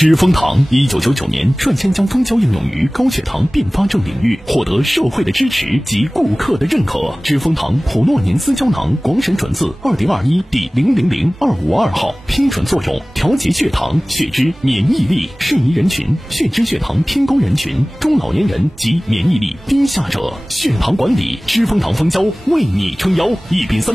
知蜂堂一九九九年率先将蜂胶应用于高血糖并发症领域，获得社会的支持及顾客的认可。知蜂堂普诺宁斯胶囊广审准字二零二一第零零零二五二号，批准作用：调节血糖、血脂、免疫力，适宜人群：血脂、血糖偏高人群、中老年人及免疫力低下者。血糖管理，知蜂堂蜂胶为你撑腰，一品三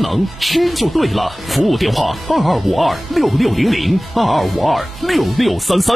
能，吃就对了。服务电话：二二五二六六零零二二五二六六三三。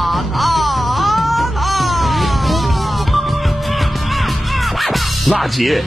辣姐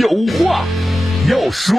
有话要说。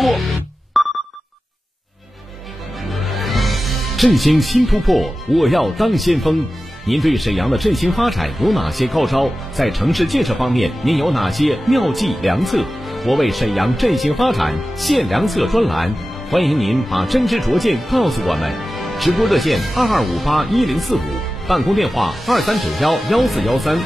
振兴新突破，我要当先锋。您对沈阳的振兴发展有哪些高招？在城市建设方面，您有哪些妙计良策？我为沈阳振兴发展献良策专栏，欢迎您把真知灼见告诉我们。直播热线二二五八一零四五，办公电话二三九幺幺四幺三。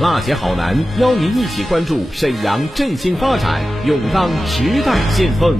辣姐好男邀您一起关注沈阳振兴发展，勇当时代先锋。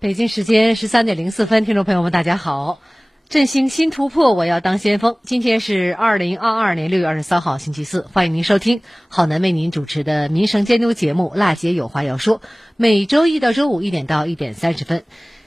北京时间十三点零四分，听众朋友们，大家好！振兴新突破，我要当先锋。今天是二零二二年六月二十三号，星期四，欢迎您收听好男为您主持的民生监督节目《辣姐有话要说》，每周一到周五一点到一点三十分。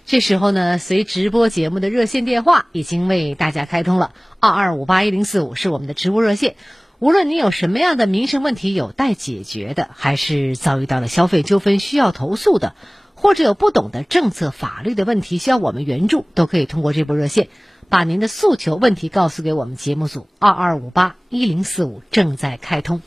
这时候呢，随直播节目的热线电话已经为大家开通了，二二五八一零四五是我们的直播热线。无论您有什么样的民生问题有待解决的，还是遭遇到了消费纠纷需要投诉的，或者有不懂的政策法律的问题需要我们援助，都可以通过这波热线把您的诉求问题告诉给我们节目组。二二五八一零四五正在开通。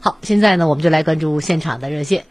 好，现在呢，我们就来关注现场的热线。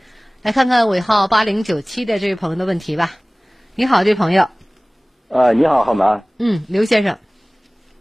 来看看尾号八零九七的这位朋友的问题吧。你好，这位朋友。呃，你好，好吗？嗯，刘先生。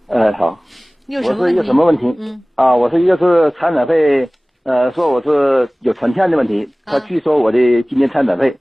呃，好。我是有什么问题？个什么问题？嗯啊，我是一个是参展费，呃，说我是有存欠的问题，他啊拒收我的今年参展费，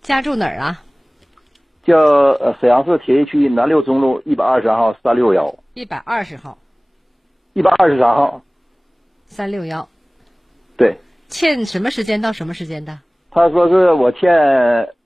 家住哪儿啊？叫呃沈阳市铁西区南六中路一百二十三号三六幺，一百二十号一百二十三号，三六幺，对，欠什么时间到什么时间的？他说是我欠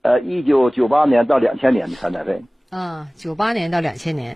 呃一九九八年到两千年的参展费，啊，九八年到两千年，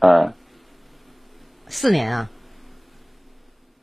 嗯、四年啊。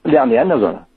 两年他说了，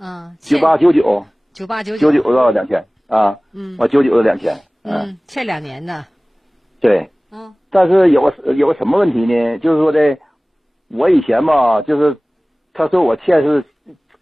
嗯，九八九九。九八九九。九九到两千。啊，嗯。我九九到两千，嗯，嗯，欠两年的。对。嗯。但是有个有个什么问题呢？就是说的，我以前吧，就是他说我欠是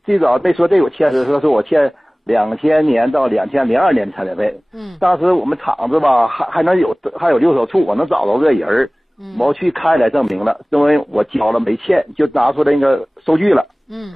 最早没说这我欠是，说是我欠两千年到两千零二年的参展费。嗯当时我们厂子吧，还还能有还有留守处，我能找着个人儿，嗯我去开来证明了，因为我交了没欠，就拿出那个收据了。嗯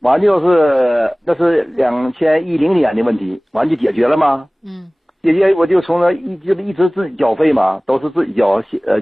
完就是那是两千一零年的问题，完就解决了吗？嗯解决，我就从那一就一直自己交费嘛，都是自己交现呃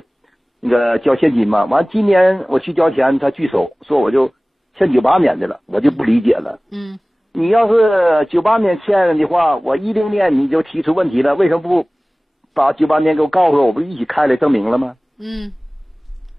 那个交现金嘛。完今年我去交钱，他拒收，说我就欠九八年的了，我就不理解了。嗯你要是九八年欠的话，我一零年你就提出问题了，为什么不把九八年给我告诉我，我不一起开来证明了吗？嗯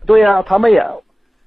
对呀、他没有，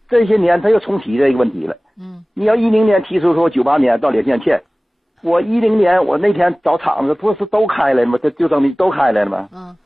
这些年他又重提这个问题了。嗯你要一零年提出说九八年到两千欠，我一零年我那天找厂子不是都开来了吗？这就证明都开来了吗？嗯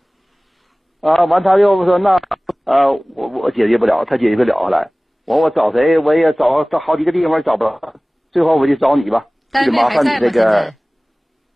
啊，完他又说那，呃，我我解决不了，他解决不了后来，我我找谁我也找找好几个地方找不着，最后我就找你吧，就麻？烦你这个？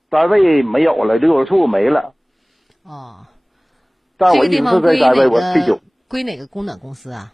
单位没有了，留守处没了，哦，但我一直在单位，我退休个，归哪个供暖公司啊？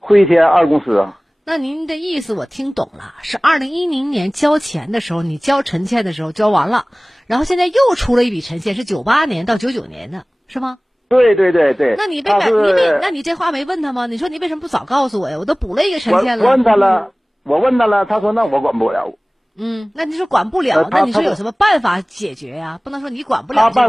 汇天二公司啊，那您的意思我听懂了，是二零一零年交钱的时候，你交陈欠的时候交完了，然后现在又出了一笔陈欠，是九八年到九九年的，是吗？对对对对，那你为他啥？你为那你这话没问他吗？你说你为什么不早告诉我呀？我都补了一个陈我欠了。问他了，我问他了，他说那我管不了，嗯，那你说管不了那你说有什么办法解决呀？不能说你管不了他办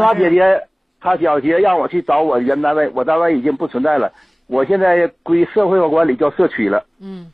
法解决，他小杰让我去找我原单位，我单位已经不存在了，我现在归社会化管理叫社区了嗯，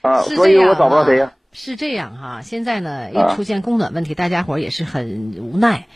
啊，所以我找不到谁呀、哈是这样哈，现在呢，一啊出现供暖问题，大家伙儿也是很无奈。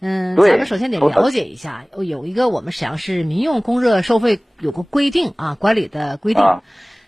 嗯，咱们首先得了解一下，哦有一个我们沈阳市民用供热收费有个规定啊，管理的规定，啊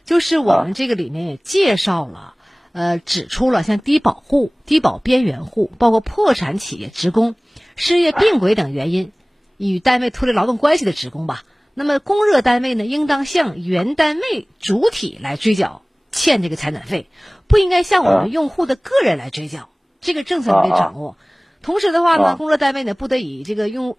就是我们这个里面也介绍了，呃，指出了像低保户、低保边缘户，包括破产企业职工、失业病轨等原因与单位脱离劳动关系的职工吧。那么，供热单位呢，应当向原单位主体来追缴欠这个采暖费，不应该向我啊们用户的个人来追缴。这个政策你得掌握。同时的话呢，啊供热单位呢不得以这个用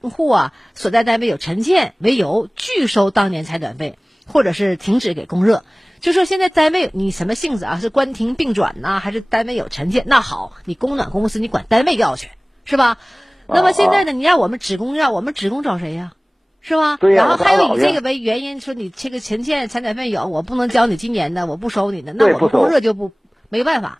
用户啊所在单位有陈欠为由拒收当年采暖费，或者是停止给供热。就说现在单位你什么性质啊？是关停并转呐、还是单位有陈欠？那好，你供暖公司你管单位要去，是吧？那么现在呢，你让我们职工要，我们职工找谁呀、是吧？对呀然后还有以这个为原因说你这个陈欠采暖费有，我不能交你今年的，我不收你的，那我们供热就不没办法。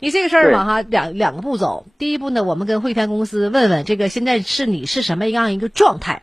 你这个事儿嘛哈，两两个步骤。第一步呢，我们跟汇天公司问问这个现在是你是什么样一个状态。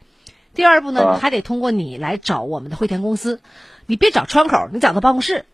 第二步呢，还得通过你来找我们的汇天公司，你别找窗口，你找到办公室，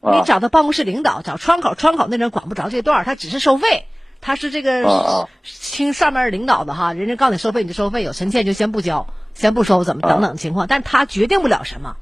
啊。你找到办公室领导，找窗口，窗口那人管不着这段儿，他只是收费，他是这个听上面领导的哈，人家告诉你收费你就收费，有陈欠就先不交，先不收，怎么等等情况，但他决定不了什么。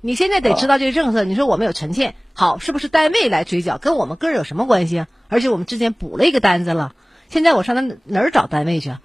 你现在得知道这个政策，你说我们有陈欠，好，是不是单位来追缴，跟我们个人有什么关系啊？而且我们之前补了一个单子了，现在我上哪哪儿找单位去啊？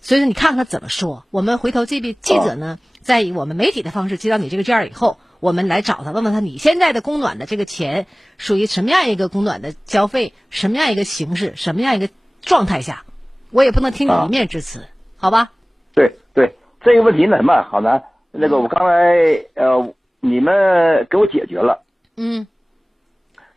所以说你看看他怎么说。我们回头这边记者呢，在以我们媒体的方式接到你这个件儿以后，我们来找他，问问他你现在的供暖的这个钱属于什么样一个供暖的交费，什么样一个形式，什么样一个状态下，我也不能听你啊一面之词，好吧？对对，这个问题呢，什么好难？那个我刚才呃，你们给我解决了。嗯。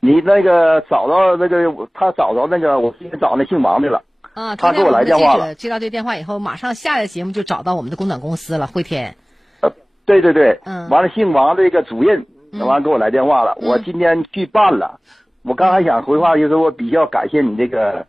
你那个找到那个他找着那个我今天找那姓王的了，啊，他给我来电话了。接到这电话以后，马上下来节目就找到我们的供暖公司了，汇天。呃，对对对，嗯。完了姓王这个主任，嗯。完了给我来电话了，我今天去办了，我刚才想回话就是我比较感谢你这个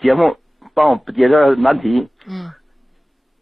节目帮我解这难题，嗯。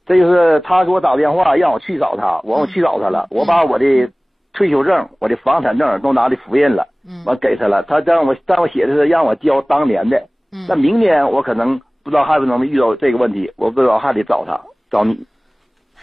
这就是他给我打电话让我去找他，完我去找他了，我把我的退休证、我的房产证都拿的复印了，嗯。完给他了，他让我让我写的是让我交当年的，嗯。那明年我可能不知道还不能遇到这个问题，我不知道还得找他找你。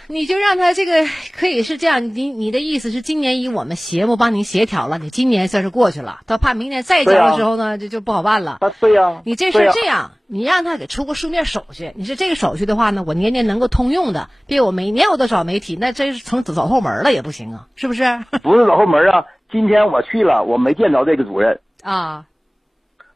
你就让他这个可以是这样，你你的意思是今年以我们协不帮您协调了，你今年算是过去了，他怕明年再交的时候呢，就就不好办了。啊，对呀、你这事儿这样，你让他给出个书面手续。你说这个手续的话呢，我年年能够通用的，别我每年我都找媒体，那真是成走走后门了也不行啊，是不是？不是走后门啊！今天我去了，我没见着这个主任，啊，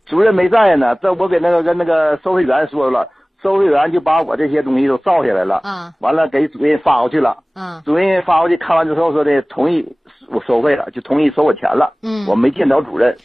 主任没在呢。这我给那个跟那个收费员说了，收费员就把我这些东西都照下来了，啊完了给主任发过去了。啊主任发过去看完之后说的同意我收费了，就同意收我钱了。嗯我没见着主任，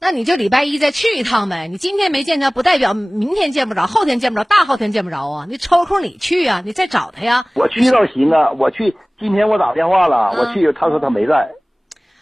那你就礼拜一再去一趟呗。你今天没见着，不代表明天见不着，后天见不着，大后天见不着啊。你抽空你去啊，你再找他呀。我去倒行啊，我去今天我打电话了，嗯我去他说他没在，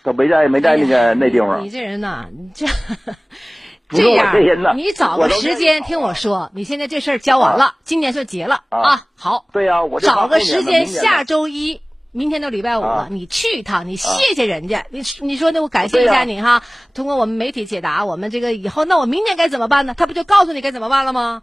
他没在没在那个那地方。你这人呐，你这 这人呐，你找个时间听我说。你现在这事儿交完了，今年算结了啊啊。好，对呀、我找个时间，下周一，明天都礼拜五了啊，你去一趟，你谢谢人家，你你说那我感谢一下你哈。通过我们媒体解答，我们这个以后，那我明年该怎么办呢？他不就告诉你该怎么办了吗？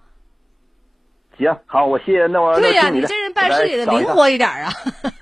行，好，我谢谢那我对呀、你这人办事也得灵活一点啊。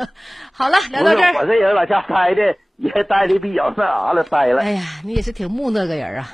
好了，聊到这儿。我这人往家待的也待的比较那啥了，待了。哎呀，你也是挺木讷个人啊。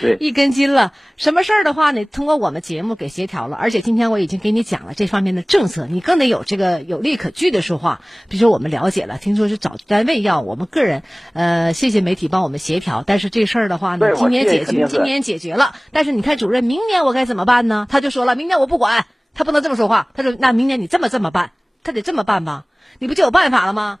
对，一根筋了。什么事儿的话呢？通过我们节目给协调了，而且今天我已经给你讲了这方面的政策，你更得有这个有利可据的说话。比如说我们了解了，听说是找单位要我们个人，呃，谢谢媒体帮我们协调，但是这事儿的话呢，今年解决，今年解决了。但是你看主任，明年我该怎么办呢？他就说了，明年我不管，他不能这么说话。他说，那明年你这么这么办，他得这么办吧？你不就有办法了吗？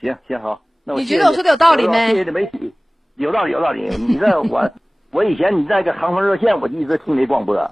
行行好，那我觉得我说的有道理没谢谢媒体，有道理有道理。你这我我以前你在个航空热线，我就一直听你广播。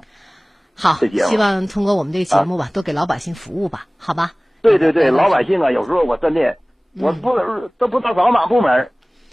好希望通过我们这个节目吧，多给老百姓服务吧，好吧？对对对，嗯老百姓啊，有时候我真的我不都不知道找哪部门，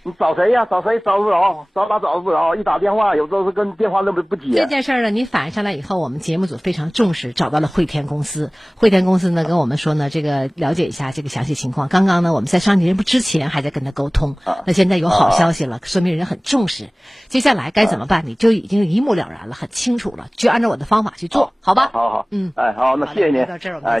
你找谁呀？找谁找不着，找哪找不着，一打电话有时候是跟电话都不接这。件事儿呢，你反映上来以后，我们节目组非常重视，找到了汇天公司。汇天公司呢跟我们说呢，这个了解一下这个详细情况。刚刚呢，我们在上节目之前还在跟他沟通，啊那现在有好消息了，说明人很重视。接下来该怎么办，你就已经一目了然了，很清楚了，就按照我的方法去做，好吧？好好，嗯哎，好，那谢谢您到这儿我，们哎，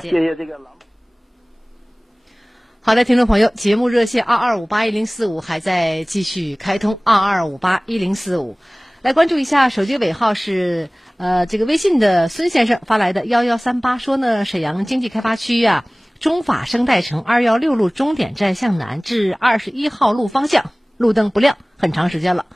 谢谢这个老。好的，听众朋友，节目热线二二五八一零四五还在继续开通，二二五八一零四五，来关注一下，手机尾号是呃这个微信的孙先生发来的幺幺三八，说呢沈阳经济开发区呀、中法生态城二幺六路终点站向南至二十一号路方向路灯不亮，很长时间了。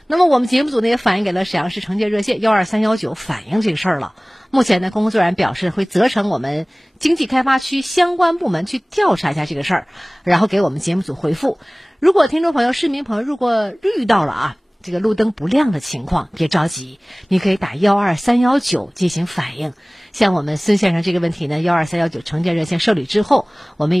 那么我们节目组呢也反映给了沈阳市城建热线幺二三幺九，反映这个事儿了。目前呢，工作人员表示会责成我们经济开发区相关部门去调查一下这个事儿，然后给我们节目组回复。如果听众朋友、市民朋友如果遇到了啊这个路灯不亮的情况，别着急，你可以打幺二三幺九进行反映。像我们孙先生这个问题呢，幺二三幺九城建热线受理之后，我们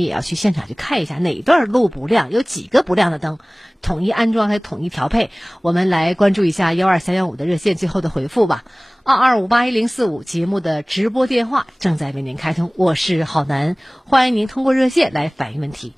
也要去现场去看一下哪段路不亮，有几个不亮的灯，统一安装还统一调配。我们来关注一下幺二三幺五的热线最后的回复吧。二二五八一零四五节目的直播电话正在为您开通，我是郝楠，欢迎您通过热线来反映问题。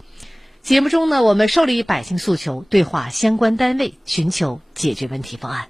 节目中呢，我们受理百姓诉求，对话相关单位，寻求解决问题方案。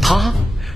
他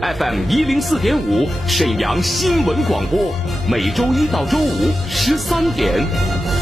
，FM 一零四点五沈阳新闻广播，每周一到周五十三点，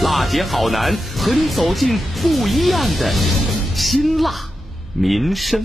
辣姐好男和你走进不一样的辛辣民生。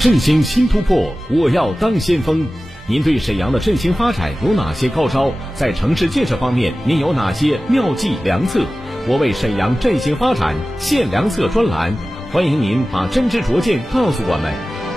振兴新突破，我要当先锋。您对沈阳的振兴发展有哪些高招？在城市建设方面，您有哪些妙计良策？我为沈阳振兴发展献良策专栏，欢迎您把真知灼见告诉我们。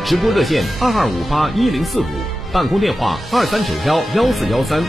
直播热线二二五八一零四五，办公电话二三九幺幺四幺三。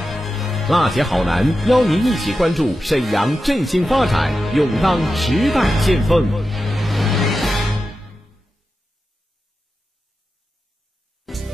辣姐好男邀您一起关注沈阳振兴发展，勇当时代先锋。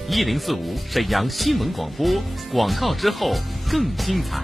一零四五沈阳新闻广播广告之后更精彩。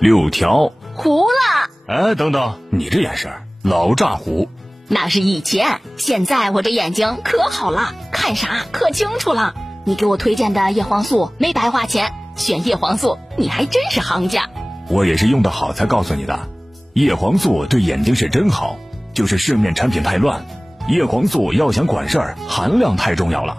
六条。糊了。哎，等等，你这眼神老炸糊。那是以前，现在我这眼睛可好了，看啥可清楚了。你给我推荐的叶黄素没白花钱，选叶黄素你还真是行家。我也是用的好才告诉你的，叶黄素对眼睛是真好，就是市面产品太乱。叶黄素要想管事儿，含量太重要了。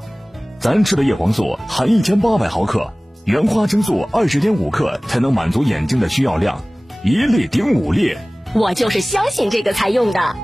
咱吃的叶黄素含一千八百毫克，原花青素二十点五克才能满足眼睛的需要量，一粒顶五粒。我就是相信这个才用的。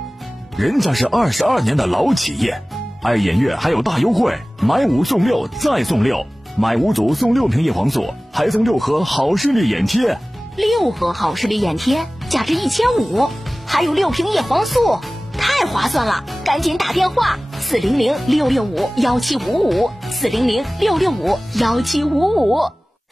人家是二十二年的老企业，爱眼月还有大优惠，买五送六再送六，买五组送六瓶叶黄素，还送六盒好视力眼贴。六盒好视力眼贴价值一千五，还有六瓶叶黄素。太划算了，赶紧打电话四零零六六五幺七五五四零零六六五幺七五五。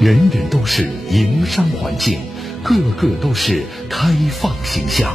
人人都是营商环境，个个都是开放形象。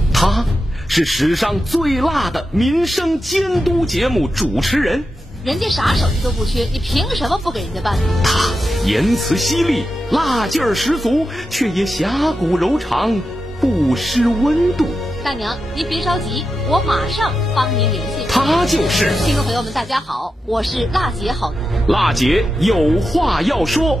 他是史上最辣的民生监督节目主持人。人家啥手艺都不缺，你凭什么不给人家办？他言辞犀利，辣劲儿十足，却也侠骨柔肠，不失温度。大娘，您别着急，我马上帮您联系。他就是听众朋友们，大家好，我是辣姐好男。辣姐有话要说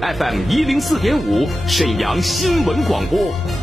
，FM 一零四点五，沈阳新闻广播，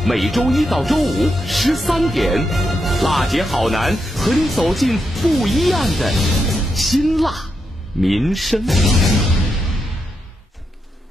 每周一到周五十三点，辣姐好男和你走进不一样的辛辣民生。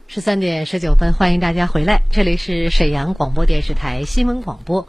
十三点十九分，欢迎大家回来，这里是沈阳广播电视台新闻广播。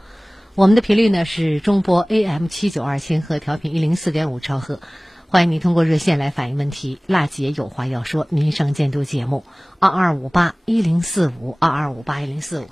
我们的频率呢是中波 AM 七九二千赫调频一零四点五兆赫，欢迎您通过热线来反映问题。辣姐有话要说，民生监督节目二二五八一零四五二二五八一零四五。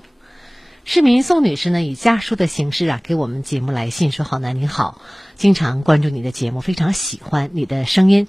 市民宋女士呢以家书的形式啊给我们节目来信说：“好男你好，经常关注你的节目，非常喜欢你的声音。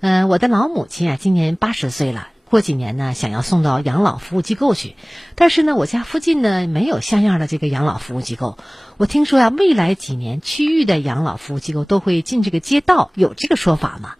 嗯，我的老母亲啊今年八十岁了。”过几年呢，想要送到养老服务机构去，但是呢，我家附近呢没有像样的这个养老服务机构。我听说呀，未来几年区域的养老服务机构都会进这个街道，有这个说法吗？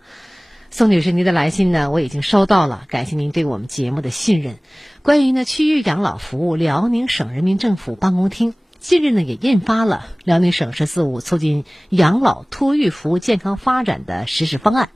宋女士，您的来信呢，我已经收到了，感谢您对我们节目的信任。关于呢区域养老服务，辽宁省人民政府办公厅近日呢也印发了《辽宁省“十四五”促进养老托育服务健康发展的实施方案》。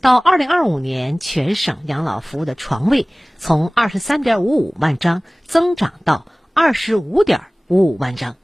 到二零二五年，全省养老服务的床位从二十三点五五万张增长到二十五点五五万张。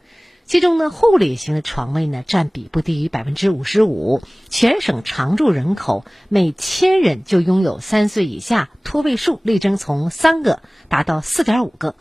其中呢，护理型的床位呢占比不低于百分之五十五，全省常住人口每千人就拥有三岁以下托位数力争从三个达到四点五个，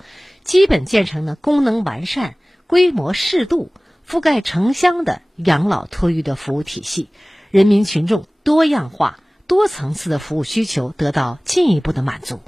基本建成呢功能完善、规模适度、覆盖城乡的养老托育的服务体系，人民群众多样化、多层次的服务需求得到进一步的满足。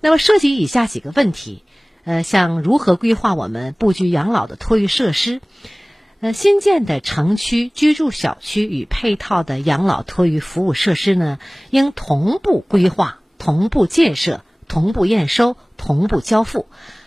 那么涉及以下几个问题。呃，像如何规划我们布局养老的托育设施？呃，新建的城区居住小区与配套的养老托育服务设施呢，应同步规划、同步建设、同步验收、同步交付，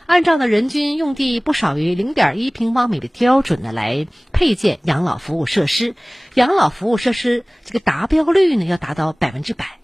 按照呢人均用地不少于零点一平方米的标准呢来配建养老服务设施，养老服务设施这个达标率呢要达到百分之百。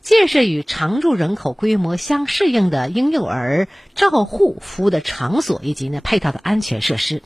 建设与常住人口规模相适应的婴幼儿照护服务的场所以及呢配套的安全设施，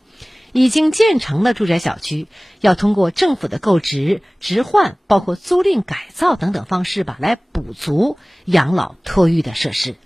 已经建成的住宅小区要通过政府的购置、置换、包括租赁改造等等方式吧，来补足养老托育的设施。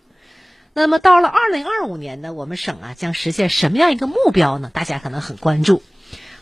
那么到了二零二五年呢，我们省啊将实现什么样一个目标呢？大家可能很关注，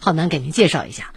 浩南给您介绍一下，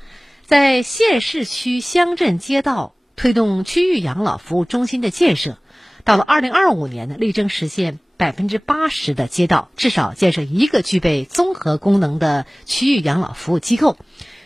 在县市区乡镇街道。推动区域养老服务中心的建设，到了二零二五年呢，力争实现百分之八十的街道至少建设一个具备综合功能的区域养老服务机构，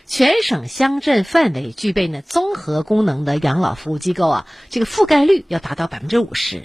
全省乡镇范围具备呢综合功能的养老服务机构啊，这个覆盖率要达到百分之五十，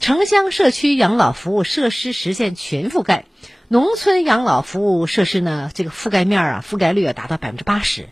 城乡社区养老服务设施实现全覆盖，农村养老服务设施呢这个覆盖面啊覆盖率要达到百分之八十。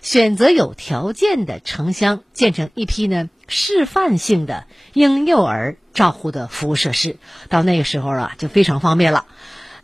选择有条件的城乡建成一批呢示范性的婴幼儿照护的服务设施，到那个时候啊就非常方便了。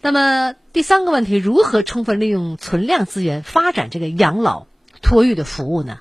那么第三个问题，如何充分利用存量资源发展这个养老托育的服务呢？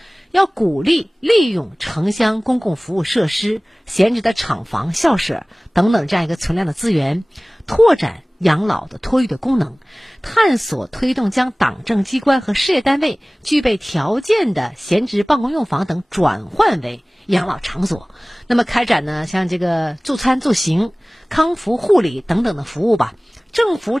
要鼓励利用城乡公共服务设施、闲置的厂房、校舍等等这样一个存量的资源，拓展。养老的托育的功能，探索推动将党政机关和事业单位具备条件的闲置办公用房等转换为养老场所。那么开展呢，像这个助餐助行、康复护理等等的服务吧。政府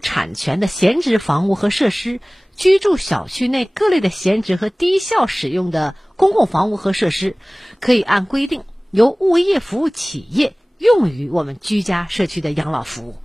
产权的闲置房屋和设施，居住小区内各类的闲置和低效使用的公共房屋和设施，可以按规定由物业服务企业用于我们居家社区的养老服务。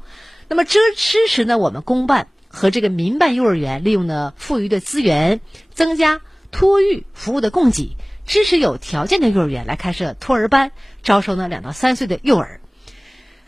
那么支支持呢？我们公办和这个民办幼儿园利用呢富余的资源，增加托育服务的供给，支持有条件的幼儿园来开设托儿班，招收呢两到三岁的幼儿。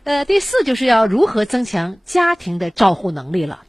呃，第四就是要如何增强家庭的照护能力了，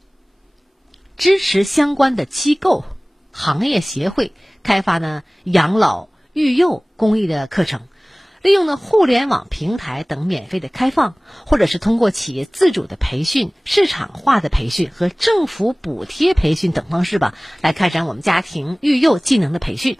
支持相关的机构、行业协会开发呢养老育幼公益的课程。利用呢互联网平台等免费的开放，或者是通过企业自主的培训、市场化的培训和政府补贴培训等方式吧，来开展我们家庭育幼技能的培训，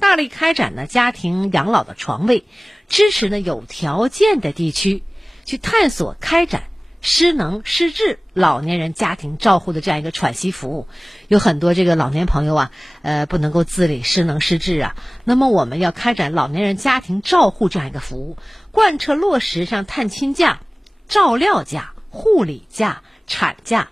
大力开展呢家庭养老的床位，支持呢有条件的地区去探索开展。失能失智老年人家庭照护的这样一个喘息服务，有很多这个老年朋友啊，呃，不能够自理，失能失智啊。那么我们要开展老年人家庭照护这样一个服务，贯彻落实像探亲假、照料假、护理假、产假、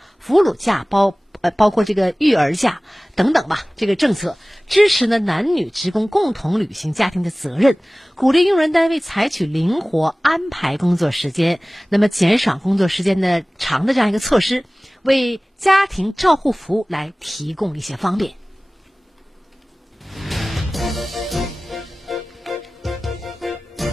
哺乳假包。呃，包括这个育儿假等等吧，这个政策支持呢男女职工共同履行家庭的责任，鼓励用人单位采取灵活安排工作时间，那么减少工作时间的长的这样一个措施，为家庭照护服务来提供一些方便。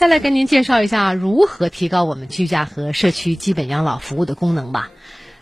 再来跟您介绍一下如何提高我们居家和社区基本养老服务的功能吧。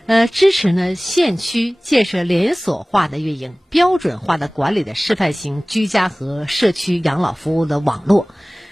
呃，支持呢县区建设连锁化的运营、标准化的管理的示范型居家和社区养老服务的网络，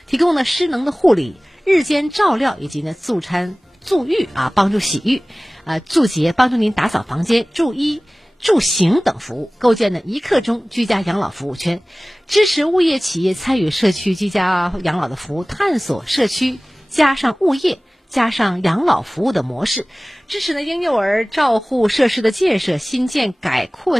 提供呢失能的护理、日间照料以及呢助餐助浴啊，帮助洗浴，啊助洁帮助您打扫房间、助衣。住行等服务，构建了一刻钟居家养老服务圈，支持物业企业参与社区居家养老的服务，探索社区加上物业加上养老服务的模式，支持呢婴幼儿照护设施的建设，新建改扩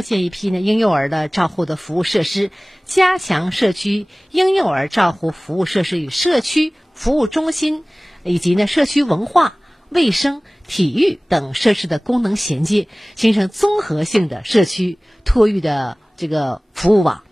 建一批呢婴幼儿的照护的服务设施，加强社区婴幼儿照护服务设施与社区服务中心以及呢社区文化。卫生、体育等设施的功能衔接，形成综合性的社区托育的这个服务网。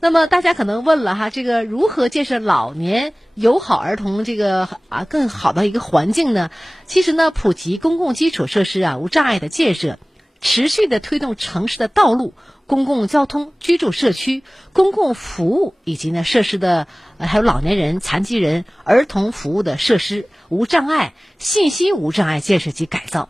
那么大家可能问了哈，这个如何建设老年友好儿童这个啊更好的一个环境呢？其实呢，普及公共基础设施啊无障碍的建设，持续的推动城市的道路、公共交通、居住社区、公共服务以及呢设施的还有老年人、残疾人、儿童服务的设施无障碍、信息无障碍建设及改造。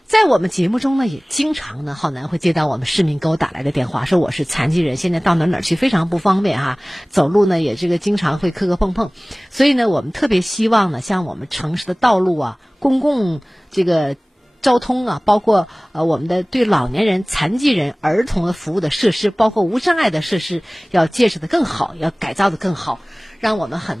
在我们节目中呢，也经常呢，浩南会接到我们市民给我打来的电话，说我是残疾人，现在到哪哪去非常不方便哈，走路呢也这个经常会磕磕碰碰，所以呢，我们特别希望呢，像我们城市的道路啊、公共这个交通啊，包括呃我们的对老年人、残疾人、儿童的服务的设施，包括无障碍的设施，要建设的更好，要改造的更好，让我们很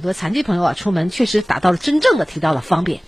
多残疾朋友啊出门确实达到了真正的提到了方便。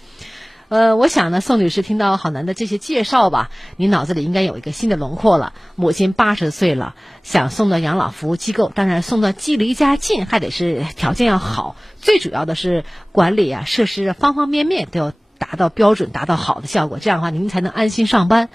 呃，我想呢，宋女士听到郝楠的这些介绍吧，你脑子里应该有一个新的轮廓了。母亲八十岁了，想送到养老服务机构，当然送到既离家近，还得是条件要好，最主要的是管理啊、设施方方面面都要达到标准，达到好的效果，这样的话您才能安心上班。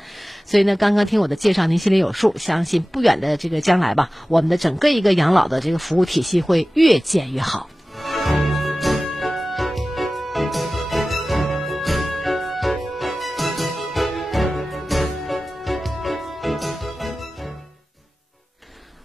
所以呢，刚刚听我的介绍，您心里有数，相信不远的这个将来吧，我们的整个一个养老的这个服务体系会越建越好。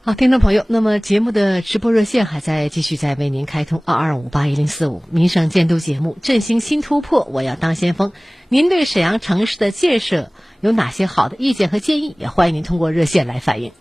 好，听众朋友，那么节目的直播热线还在继续在为您开通二二五八一零四五民生监督节目，振兴新突破，我要当先锋。您对沈阳城市的建设有哪些好的意见和建议？也欢迎您通过热线来反映。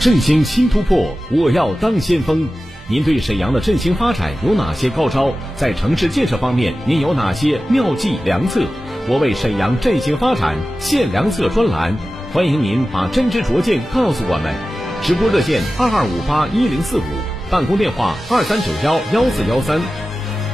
振兴新突破，我要当先锋。您对沈阳的振兴发展有哪些高招？在城市建设方面，您有哪些妙计良策？我为沈阳振兴发展献良策专栏。欢迎您把真知灼见告诉我们，直播热线二二五八一零四五，办公电话二三九幺幺四幺三。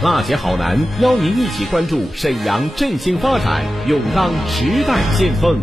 辣姐好男邀您一起关注沈阳振兴发展，勇当时代先锋。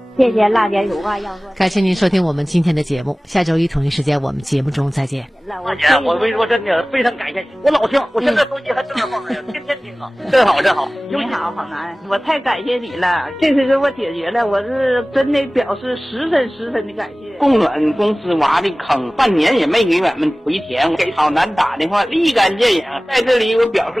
谢谢辣姐有话要说。感谢您收听我们今天的节目，下周一同一时间我们节目中再见。辣姐，我跟你说真的，非常感谢你，我老听，我现在手机还正着放着呢，天天听啊，真好真好。你好，好男，我太感谢你了，这次给我解决了，我是真的表示十分十分的感谢。供暖公司挖的坑，半年也没给俺们回填，给好男打电话，立竿见影，在这里我表示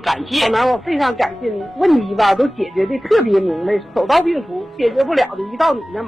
感谢。好男，我非常感谢你，问题吧都解决的特别明白，手到病除，解决不了的，一到你那。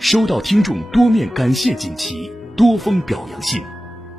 收到听众多面感谢锦旗、多封表扬信，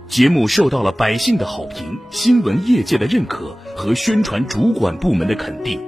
节目受到了百姓的好评、新闻业界的认可和宣传主管部门的肯定。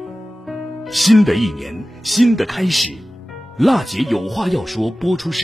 新的一年，新的开始，辣姐有话要说，播出时。